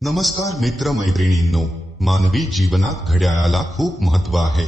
नमस्कार मित्र मैत्रिणींनो मानवी जीवनात घड्याळाला खूप महत्त्व आहे.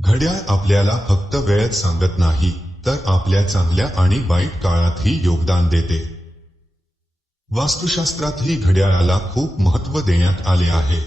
घड्याळ आपल्याला फक्त वेळच सांगत नाही तर आपल्या चांगल्या आणि वाईट काळातही योगदान देते. वास्तुशास्त्रातही घड्याळाला खूप महत्त्व देण्यात आले आहे.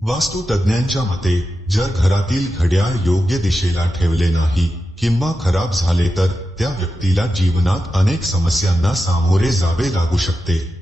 वास्तुतज्ञांच्या मते जर घरातील घड्याळ योग्य दिशेला ठेवले नाही किंवा खराब झाले तर त्या व्यक्तीला जीवनात अनेक समस्यांना सामोरे जावे लागू शकते.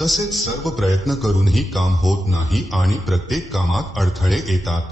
तसेच सर्व प्रयत्न करूनही काम होत नाही आणि प्रत्येक कामात अडथळे येतात.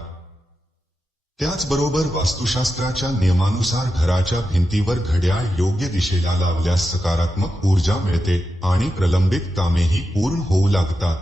त्याचबरोबर वास्तुशास्त्राच्या नियमानुसार घराच्या भिंतीवर घड्याळ योग्य दिशेला लावल्यास सकारात्मक ऊर्जा मिळते आणि प्रलंबित कामेही पूर्ण होऊ लागतात.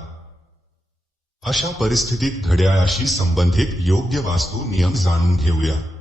अशा परिस्थितीत घड्याळाशी संबंधित योग्य वास्तू नियम जाणून घेऊया.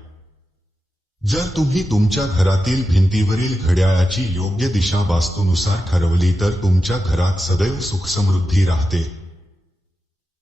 जर तुम्ही तुमच्या घरातील भिंतीवरील घड्याळाची योग्य दिशा वास्तूनुसार ठरवली तर तुमच्या घरात सदैव सुखसमृद्धी राहते.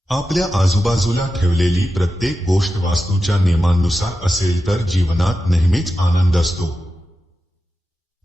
आपल्या आजूबाजूला ठेवलेली प्रत्येक गोष्ट वास्तूच्या नियमांनुसार असेल तर जीवनात नेहमीच आनंद असतो.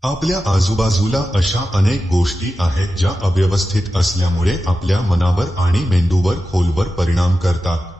आपल्या आजूबाजूला अशा अनेक गोष्टी आहेत ज्या अव्यवस्थित असल्यामुळे आपल्या मनावर आणि मेंदूवर खोलवर परिणाम करतात.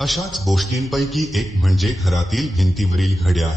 अशाच गोष्टींपैकी एक म्हणजे घरातील भिंतीवरील घड्याळ.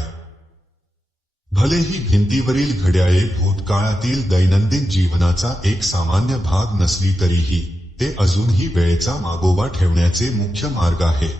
भलेही भिंतीवरील घड्याळे भूतकाळातील दैनंदिन जीवनाचा एक सामान्य भाग नसली तरीही ते अजूनही वेळेचा मागोवा ठेवण्याचे मुख्य मार्ग आहे.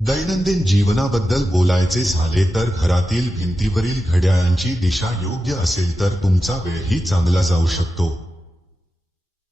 दैनंदिन जीवनाबद्दल बोलायचे झाले तर घरातील भिंतीवरील घड्याळांची दिशा योग्य असेल तर तुमचा वेळही चांगला जाऊ शकतो.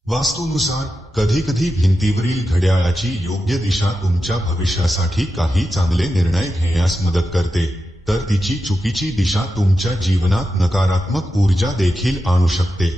वास्तूनुसार कधी कधी भिंतीवरील घड्याळाची योग्य दिशा तुमच्या भविष्यासाठी काही चांगले निर्णय घेण्यास मदत करते तर तिची चुकीची दिशा तुमच्या जीवनात नकारात्मक ऊर्जा देखील आणू शकते.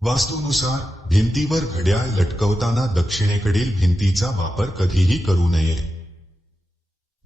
वास्तूनुसार भिंतीवर घड्याळ लटकवताना दक्षिणेकडील भिंतीचा वापर कधीही करू नये.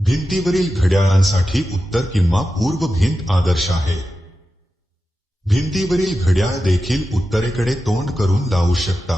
भिंतीवरील घड्याळांसाठी उत्तर किंवा पूर्व भिंत आदर्श आहे. भिंतीवरील घड्याळ देखील उत्तरेकडे तोंड करून लावू शकता.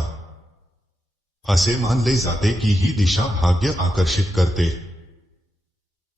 असे मानले जाते की ही दिशा भाग्य आकर्षित करते.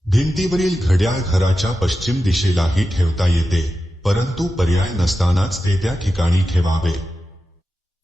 भिंतीवरील घड्याळ घराच्या पश्चिम दिशेलाही ठेवता येते परंतु पर्याय नसतानाच ते त्या ठिकाणी ठेवावे.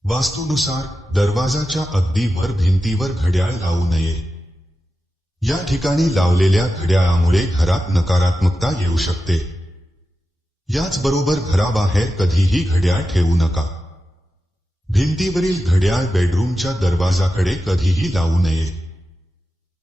वास्तूनुसार दरवाजाच्या अगदी वर भिंतीवर घड्याळ लावू नये. या ठिकाणी लावलेल्या घड्याळामुळे घरात नकारात्मकता येऊ शकते. याचबरोबर घराबाहेर कधीही घड्याळ ठेवू नका. भिंतीवरील घड्याळ बेडरूमच्या दरवाजाकडे कधीही लावू नये.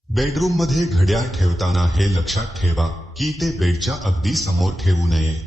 बेडरूममध्ये घड्याळ ठेवताना हे लक्षात ठेवा की ते बेडच्या अगदी समोर ठेवू नये.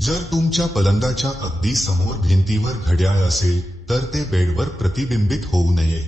जर तुमच्या पलंगाच्या अगदी समोर भिंतीवर घड्याळ असेल तर ते बेडवर प्रतिबिंबित होऊ नये.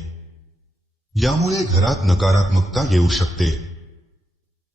यामुळे घरात नकारात्मकता येऊ शकते.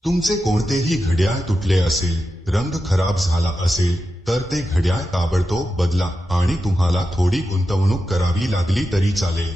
तुमचे कोणतेही घड्याळ तुटले असेल रंग खराब झाला असेल तर ते घड्याळ ताबडतोब बदला आणि तुम्हाला थोडी गुंतवणूक करावी लागली तरी चालेल.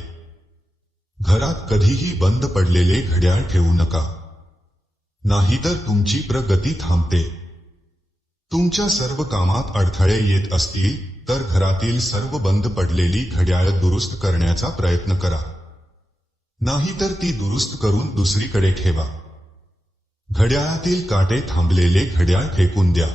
घरात कधीही बंद पडलेले घड्याळ ठेवू नका. नाहीतर तुमची प्रगती थांबते. तुमच्या सर्व कामात अडथळे येत असतील तर घरातील सर्व बंद पडलेली घड्याळ दुरुस्त करण्याचा प्रयत्न करा. नाहीतर ती दुरुस्त करून दुसरीकडे ठेवा. घड्याळातील काटे थांबलेले घड्याळ फेकून द्या.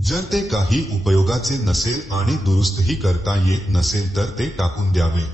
जर ते काही उपयोगाचे नसेल आणि दुरुस्तही करता येत नसेल तर ते टाकून द्यावे.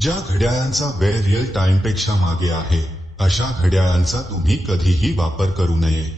ज्या घड्याळांचा वेळ रिअल टाइमपेक्षा मागे आहे अशा घड्याळांचा तुम्ही कधीही वापर करू नये.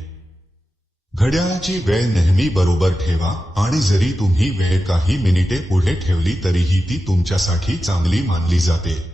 घड्याळाची वेळ नेहमी बरोबर ठेवा आणि जरी तुम्ही वेळ काही मिनिटे पुढे ठेवली तरीही ती तुमच्यासाठी चांगली मानली जाते.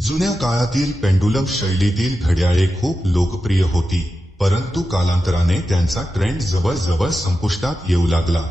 जुन्या काळातील पेंडुलम शैलीतील घड्याळे खूप लोकप्रिय होती परंतु कालांतराने त्यांचा ट्रेंड जवळजवळ संपुष्टात येऊ लागला.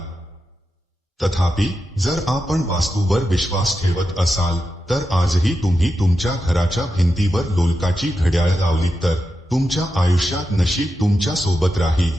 तथापि जर आपण वास्तूवर विश्वास ठेवत असाल तर आजही तुम्ही तुमच्या घराच्या भिंतीवर लोलकाची घड्याळ लावली तर तुमच्या आयुष्यात नशीब तुमच्यासोबत राहील.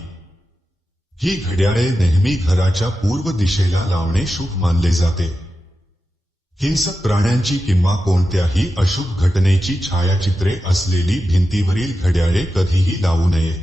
ही घड्याळे नेहमी घराच्या पूर्व दिशेला लावणे शुभ मानले जाते. हिंसक प्राण्यांची किंवा कोणत्याही अशुभ घटनेची छायाचित्रे असलेली भिंतीवरील घड्याळे कधीही लावू नये.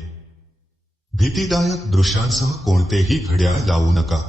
भीतीदायक दृश्यांसह कोणतेही घड्याळ लावू नका.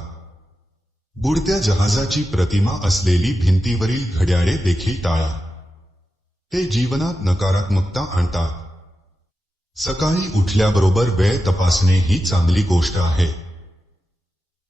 बुडत्या जहाजाची प्रतिमा असलेली भिंतीवरील घड्याळे देखील टाळा. ते जीवनात नकारात्मकता आणतात. सकाळी उठल्याबरोबर वेळ तपासणे ही चांगली गोष्ट आहे.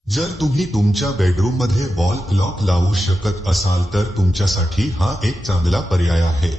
जर तुम्ही तुमच्या बेडरूममध्ये वॉल क्लॉक लावू शकत असाल तर तुमच्यासाठी हा एक चांगला पर्याय आहे.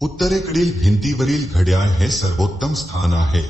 उत्तरेकडील भिंतीवरील घड्याळ हे सर्वोत्तम स्थान आहे.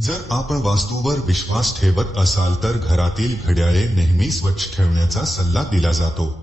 जर आपण वास्तूवर विश्वास ठेवत असाल तर घरातील घड्याळे नेहमी स्वच्छ ठेवण्याचा सल्ला दिला जातो.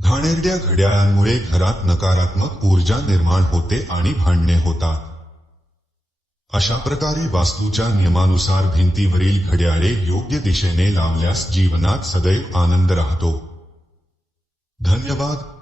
घाणेरड्या घड्याळांमुळे घरात नकारात्मक ऊर्जा निर्माण होते आणि भांडणे होतात. अशा प्रकारे वास्तूच्या नियमानुसार भिंतीवरील घड्याळे योग्य दिशेने लावल्यास जीवनात सदैव आनंद राहतो. धन्यवाद.